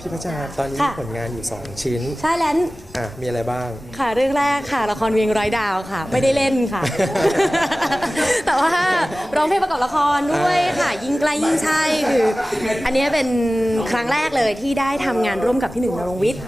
พี่พัชชาตอนนี้ค่ะมีผลงานอยู่ 2 ชิ้น ใช่แล้วอะ มีอะไรบ้าง ค่ะ เรื่องแรกค่ะ ละครเวียงร้อยดาวค่ะ ไม่ได้เล่นค่ะ แต่ว่าร้องเพลงประกอบละครด้วยค่ะ ยิ่งใกล้ยิ่งใช่คือ อันนี้เป็นครั้งแรกเลยที่ได้ทำงานร่วมกับพี่หนึ่งนรงค์วิทย์อ่า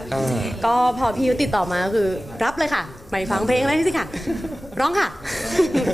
ก็พอพี่ยุติดต่อมาก็คือรับเลยค่ะไม่ฟังเพลงอะไรนี่สิค่ะ ร้องค่ะ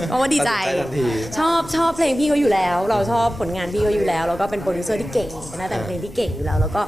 เพราะว่าดีใจตัดสินใจทันทีชอบชอบเพลงพี่เขาอยู่แล้ว เราชอบผลงานพี่เขาอยู่แล้ว แล้วก็เป็นโปรดิวเซอร์ที่เก่งนะแต่งเพลงที่เก่งอยู่แล้ว แล้วก็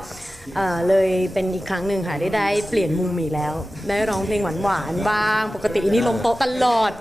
เอ่อเลยเป็นอีกครั้งหนึ่งค่ะได้ได้เปลี่ยนมุมอีกแล้ว ได้ร้องเพลงหวานๆบ้าง ปกตินี่ลงโต๊ะตลอด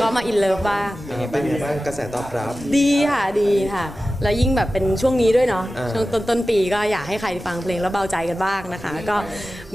ก็มาอินเลิฟบ้างอ่าเป็นไงบ้างกระแสตอบรับ ดีค่ะดีค่ะ แล้วยิ่งแบบเป็นช่วงนี้ด้วยเนาะอ่าช่วงต้นต้นปีก็อยากให้ใครฟังเพลงแล้วเบาใจกันบ้างนะคะ ก็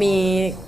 มี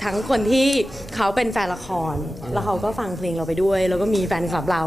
ทั้งคนที่เขาเป็นแฟนละคร แล้วเขาก็ฟังเพลงเราไปด้วย แล้วก็มีแฟนคลับเรา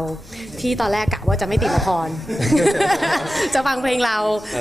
ที่ตอนแรกกะว่าจะไม่ติดละคร จะฟังเพลงเรา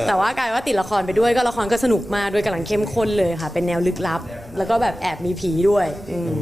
แต่ว่ากลายว่าติดละครไปด้วยก็ละครก็สนุกมากด้วยกำลังเข้มข้นเลยค่ะ เป็นแนวลึกลับ แล้วก็แบบแอบมีผีด้วยอืม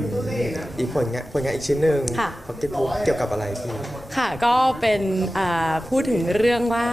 อีกผลงานผลงานอีกชิ้นหนึ่งค่ะ พ็อกเก็ตบุ๊กเกี่ยวกับอะไรพี่ ค่ะก็เป็นอ่าพูดถึงเรื่องว่า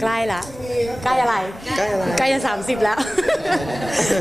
ใกล้ละ ใกล้อะไร ใกล้อะไร ใกล้จะสามสิบแล้ว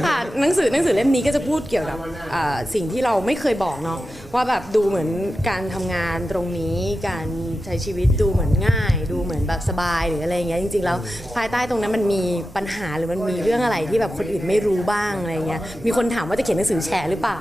ค่ะหนังสือหนังสือเล่มนี้ก็จะพูดเกี่ยวกับอ่าสิ่งที่เราไม่เคยบอกเนาะว่าแบบดูเหมือนการทำงานตรงนี้ การใช้ชีวิตดูเหมือนง่าย ดูเหมือนแบบสบายหรืออะไรอย่างเงี้ยจริงๆแล้วภายใต้ตรงนั้นมันมีปัญหาหรือมันมีเรื่องอะไรที่แบบคนอื่นไม่รู้บ้างอะไรเงี้ยมีคนถามว่าจะเขียนหนังสือแชร์หรือเปล่า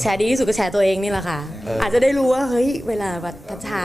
แชร์ดีที่สุดก็แชร์ตัวเองนี่แหละค่ะเออออาจจะได้รู้ว่าเฮ้ยเวลาวัฒชา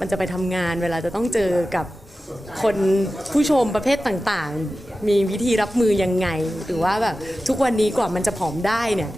มันจะไปทำงาน เวลาจะต้องเจอกับ คนผู้ชมประเภทต่างๆ มีวิธีรับมือยังไง หรือว่าแบบทุกวันนี้กว่ามันจะผอมได้เนี่ย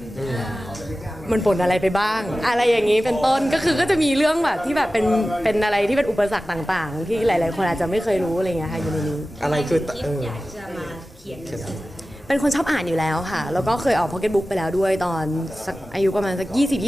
มันผลอะไรไปบ้าง อะไรอย่างนี้เป็นต้นก็คือก็จะมีเรื่องแบบที่แบบเป็นเป็นอะไรที่เป็นอุปสรรคต่างๆ ที่หลาย ๆ คนอาจจะไม่เคยรู้อะไรเงี้ยค่ะอยู่ในนี้ อะไรคือเออเป็นคนชอบอ่านอยู่แล้วค่ะ แล้วก็เคยออกพ็อกเก็ตบุ๊กไปแล้วด้วยตอนสักอายุประมาณสัก 20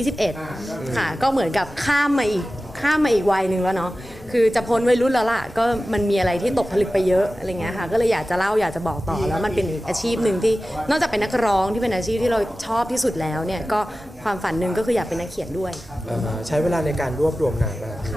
21 ค่ะ ก็เหมือนกับข้ามมาอีกข้ามมาอีกวัยหนึ่งแล้วเนาะ คือจะพ้นวัยรุ่นแล้วล่ะก็มันมีอะไรที่ตกผลึกไปเยอะอะไรเงี้ยค่ะก็เลยอยากจะเล่าอยากจะบอกต่อแล้วมันเป็นอีกอาชีพหนึ่งที่ นอกจากเป็นนักร้องที่เป็นอาชีพที่เราชอบที่สุดแล้วเนี่ยก็ความฝันหนึ่งก็คืออยากเป็นนักเขียนด้วย เอ่อใช้เวลาในการรวบรวมนานมากพี่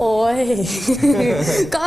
โอ้ย ก็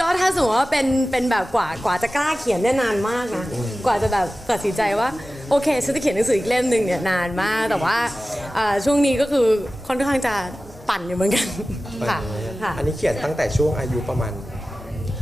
ก็ถ้าสมมติว่าเป็น เป็นแบบกว่า กว่าจะกล้าเขียนเนี่ยนานมากนะ กว่าจะแบบตัดสินใจว่า โอเคฉันจะเขียนหนังสืออีกเล่มหนึ่งเนี่ยนานมาก แต่ว่าอ่าช่วงนี้ก็คือค่อนข้างจะ ปั่นอยู่เหมือนกันค่ะค่ะอันนี้เขียนตั้งแต่ช่วงอายุประมาณ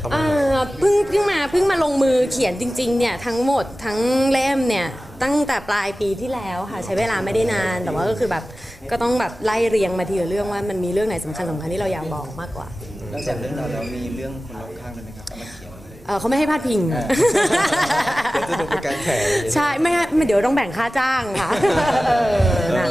ประมาณอ่าเพิ่งเพิ่งมาเพิ่งมาลงมือเขียนจริงๆเนี่ยทั้งหมดทั้งเล่มเนี่ยตั้งแต่ปลายปีที่แล้วค่ะ ใช้เวลาไม่ได้นาน แต่ว่าก็คือแบบก็ต้องแบบไล่เรียงมาทีละเรื่องว่ามันมีเรื่องไหนสำคัญสำคัญที่เราอยากบอกมากกว่านอกจากเรื่องเราแล้วมีเรื่องคนรอบข้างด้วยไหมครับมาเขียนเอ่อเขาไม่ให้พาดพิงเดี๋ยวจะดูเป็นการแข่งใช่ไม่ให้ไม่เดี๋ยวต้องแบ่งค่าจ้างค่ะเออนะ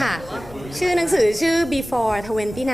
ค่ะ ชื่อหนังสือชื่อ before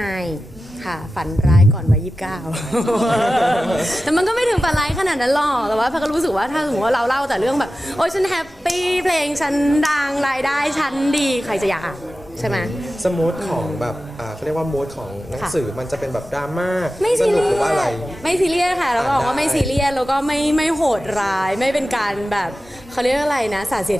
29 ค่ะ ฝันร้ายก่อนวัย29แต่มันก็ไม่ถึงฝันร้ายขนาดนั้นหรอกแต่ว่าพักก็รู้สึกว่าถ้าสมมติว่าเราเล่าแต่เรื่องแบบ โอ้ยฉันแฮปปี้เพลงฉันดังรายได้ฉันดีใครจะอยากอ่านใช่ไหม สมูทของแบบอ่าเขาเรียกว่ามูดของหนังสือมันจะเป็นแบบดราม่าไม่สซีนุกเรีหรือว่าอะไรยสไม่ซีเรียสค่ะแล้วก็บอกว่าอ่านได้ไม่ซีเรียสแล้วก็ไม่ไม่โหดร้ายไม่เป็นการแบบเขาเรียกอะไรนะสาดเสีย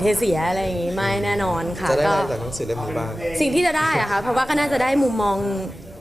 เทเสียอะไรอย่างงี้ไม่แน่นอนค่ะจะได้ก็อะไรจากหนังสือเล่มนี้บ้าง สิ่งที่จะได้อะค่ะเพราะว่าก็น่าจะได้มุมมอง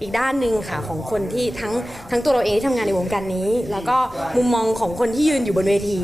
อีกด้านหนึ่งค่ะของคนที่ทั้งทั้งตัวเราเองที่ทำงานในวงการนี้ แล้วก็มุมมองของคนที่ยืนอยู่บนเวที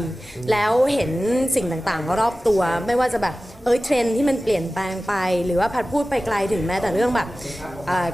แล้วเห็นสิ่งต่างๆรอบตัว ไม่ว่าจะแบบเอ้ยเทรนที่มันเปลี่ยนแปลงไป หรือว่าพัดพูดไปไกลถึงแม้แต่เรื่องแบบ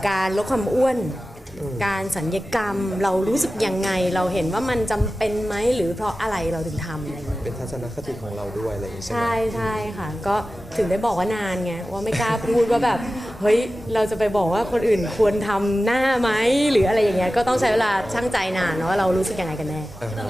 การลดความอ้วน การสัญญกรรมเรารู้สึกยังไง เราเห็นว่ามันจำเป็นไหมหรือเพราะอะไรเราถึงทำอะไรอย่างเงี้ยเป็นทัศนคติของเราด้วยอะไรอย่างนี้ใช่ไหมใช่ใช่ค่ะ ก็ถึงได้บอกว่านานไงว่าไม่กล้าพูดว่าแบบเฮ้ยเราจะไปบอกว่าคนอื่นควรทำหน้าไหมหรืออะไรอย่างเงี้ยก็ต้องใช้เวลาช่างใจนานเนาะว่าเรารู้สึกยังไงกันแน่อ่าฮะ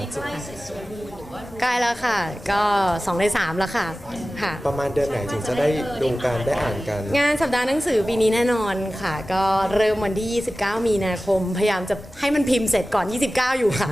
ใกล้แล้วค่ะ ก็2ใน3แล้วค่ะค่ะ ประมาณเดือนไหนถึงจะได้ดูกันได้อ่านกัน งานสัปดาห์หนังสือปีนี้แน่นอนค่ะ ก็เริ่มวันที่ 29 มีนาคม พยายามจะให้มันพิมพ์เสร็จก่อน 29 อยู่ค่ะ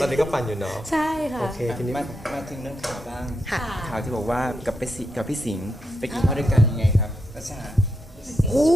ตอนนี้ก็ปั่นอยู่เนาะใช่ค่ะ โอเคทีนี้มามาถึงเรื่องข่าวบ้าง ค่ะ ข่าวที่บอกว่ากับไปสิกับพี่สิงห์ไปกินข้าวด้วยกันยังไงครับรัชชาโอ้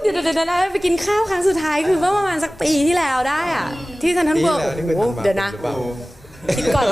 เดี๋ยวเดี๋ยวเดี๋ยวเดี๋ยวไปกินข้าวครั้งสุดท้ายคือเมื่อประมาณสักปีที่แล้วได้อะที่ซันทันเวิร์ปีที่แล้วนี่คือโอ้ธันวาคมเดี๋ยวนะ หรือเปล่า คิดก่อน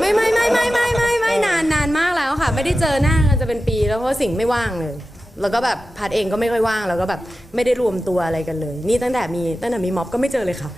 ไม่ไม่ไม่ไม่ไม่ไม่ไม่นานนานมากแล้วค่ะ ไม่ได้เจอหน้ากันจะเป็นปีแล้วเพราะสิ่งไม่ว่างเลย แล้วก็แบบพัดเองก็ไม่ค่อยว่างแล้วก็แบบไม่ได้รวมตัวอะไรกันเลย นี่ตั้งแต่มีตั้งแต่มีม็อบก็ไม่เจอเลยค่ะ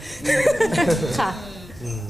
ค่ะ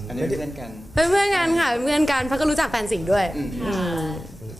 อันนี้เป็นเพื่อนกันเป็นเพื่อนกันค่ะเป็นเพื่อนกันพักก็รู้จักแฟนสิงห์ด้วยอืมอืม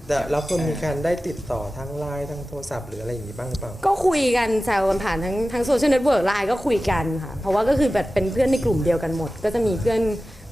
แต่แล้วคุณมีการได้ติดต่อทางไลน์ทางโทรศัพท์หรืออะไรอย่างนี้บ้างหรือเปล่า ก็คุยกันแซวกันผ่านทั้งทั้งโซเชียลเน็ตเวิร์กไลน์ก็คุยกันค่ะ เพราะว่าก็คือแบบเป็นเพื่อนในกลุ่มเดียวกันหมด ก็จะมีเพื่อน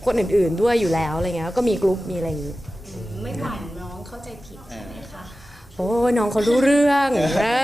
คนอื่น ๆ ด้วยอยู่แล้วอะไรเงี้ยก็มีกลุ่มมีอะไรอย่างงี้ไม่หวั่นน้องเข้าใจผิดใช่ไหมคะโอ้ยน้องเขารู้เรื่องอ่า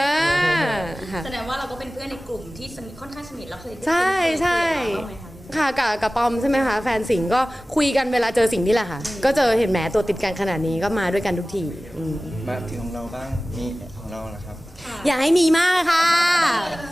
ค่ะแสดงว่าเราก็เป็นเพื่อนในกลุ่มที่สนิทค่อนข้างสนิทแล้วเคยได้ใช่ใช่ คุยกับเราบ้างไหมคะค่ะกับกับปอมใช่ไหมคะแฟนสิงห์ก็คุยกันเวลาเจอสิ่งนี่แหละค่ะ ก็เจอเห็นแหมตัวติดกันขนาดนี้ก็มาด้วยกันทุกทีอืมมาถึงของเราบ้างมีของเราเหรอครับ อย่าให้มีมากค่ะ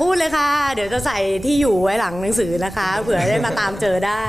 พูดเลยค่ะ เดี๋ยวจะใส่ที่อยู่ไว้หลังหนังสือนะคะ เผื่อได้มาตามเจอได้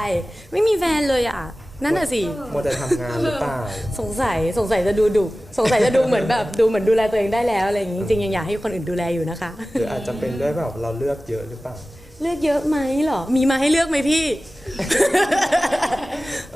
ไม่มีแฟนเลยอะ นั่นน่ะสิ มัวแต่ทำงานหรือเปล่า สงสัยสงสัยจะดูดุสงสัยจะดูเหมือนแบบดูเหมือนดูแลตัวเองได้แล้วอะไรอย่างนี้จริงๆยังอยากให้คนอื่นดูแลอยู่นะคะ หรืออาจจะเป็นด้วยแบบเราเลือกเยอะหรือเปล่า เลือกเยอะไหมเหรอ มีมาให้เลือกไหมพี่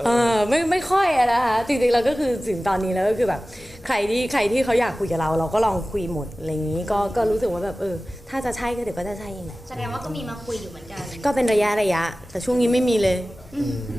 เออไม่ไม่ค่อยอะนะคะจริงๆเราก็คือถึงตอนนี้แล้วก็คือแบบ ใครที่ใครที่เขาอยากคุยกับเรา เราก็ลองคุยหมดอะไรอย่างนี้ก็ก็รู้สึกว่าแบบเออ ถ้าจะใช่ก็เดี๋ยวก็จะใช่เองแหละแสดงว่าก็มีมาคุยอยู่เหมือนกัน ก็เป็นระยะระยะ แต่ช่วงนี้ไม่มีเลย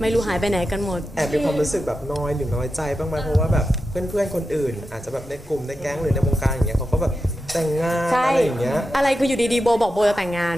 ไม่รู้หายไปไหนกันหมด แอบมีความรู้สึกแบบน้อยหรือน้อยใจบ้างไหมเพราะว่าแบบเพื่อนๆคนอื่น อาจจะแบบในกลุ่มในแก๊งหรือในวงการอย่างเงี้ยเขาก็แบบ แต่งงานใช่อะไรอย่างเงี้ย อะไรคืออยู่ดีๆโบบอกโบจะแต่งงาน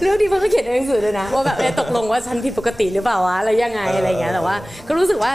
เรื่องที่เพิ่งเขียนในหนังสือเลยนะว่าแบบเอ๊ะตกลงว่าฉันผิดปกติหรือเปล่าวะอะไรยังไงอะไรเงี้ยแต่ว่า ก็รู้สึกว่า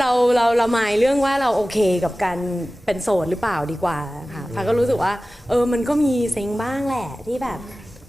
เราเราเราหมายเรื่องว่าเราโอเคกับการเป็นโสดหรือเปล่าดีกว่าค่ะฟ้าก็รู้สึกว่า เออมันก็มีเซ็งบ้างแหละที่แบบ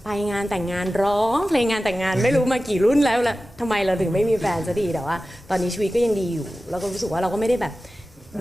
ไปงานแต่งงานร้องเพลงงานแต่งงานไม่รู้มากี่รุ่นแล้วละทำไมเราถึงไม่มีแฟนสักทีแต่ว่า ตอนนี้ชีวิตก็ยังดีอยู่ แล้วก็รู้สึกว่าเราก็ไม่ได้แบบ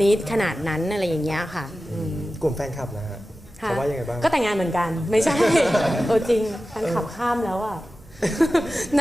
นิดขนาดนั้นอะไรอย่างเงี้ยค่ะอืม กลุ่มแฟนคลับนะฮะค่ะเขาว่ายังไงบ้าง ก็แต่งงานเหมือนกัน ไม่ใช่เออจริงแฟนขับข้ามแล้วอะ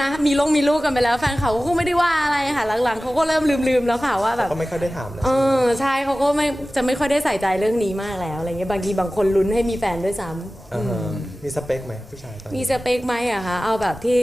นะมีลงมีลูกกันไปแล้วแฟนเขาก็คงไม่ได้ว่าอะไรค่ะ หลังๆเขาก็เริ่มลืมๆแล้วค่ะว่าแบบ ก็ไม่ค่อยได้ถามนะเออใช่เขาก็ไม่จะไม่ค่อยได้ใส่ใจเรื่องนี้มากแล้วอะไรเงี้ยบางทีบางคนลุ้นให้มีแฟนด้วยซ้ำาฮะมีสเปคไหมผู้ชายตอนมีนี้สเปคไหมอะคะเอาแบบที่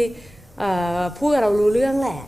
เอ่อพูดกับเรารู้เรื่องแหละ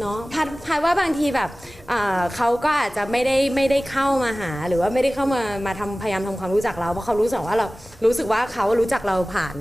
เนาะพัดพัดว่าบางทีแบบอ่าเขาก็อาจจะไม่ได้ไม่ได้เข้ามาหา หรือว่าไม่ได้เข้ามามาทำพยายามทำความรู้จักเราเพราะเขารู้สึกว่าเรารู้สึกว่าเขารู้จักเราผ่าน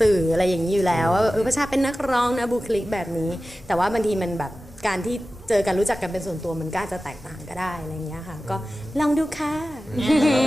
สื่ออะไรอย่างนี้อยู่แล้วว่าเออประชาเป็นนักร้องนะบุคลิกแบบนี้ แต่ว่าบางทีมันแบบการที่เจอกันรู้จักกันเป็นส่วนตัวมันก็อาจจะแตกต่างก็ได้อะไรอย่างเงี้ยค่ะ ก็ลองดูค่ะ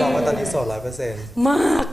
บอกว่าตอนนี้โสดร้อยเปอร์เซ็นต์มาก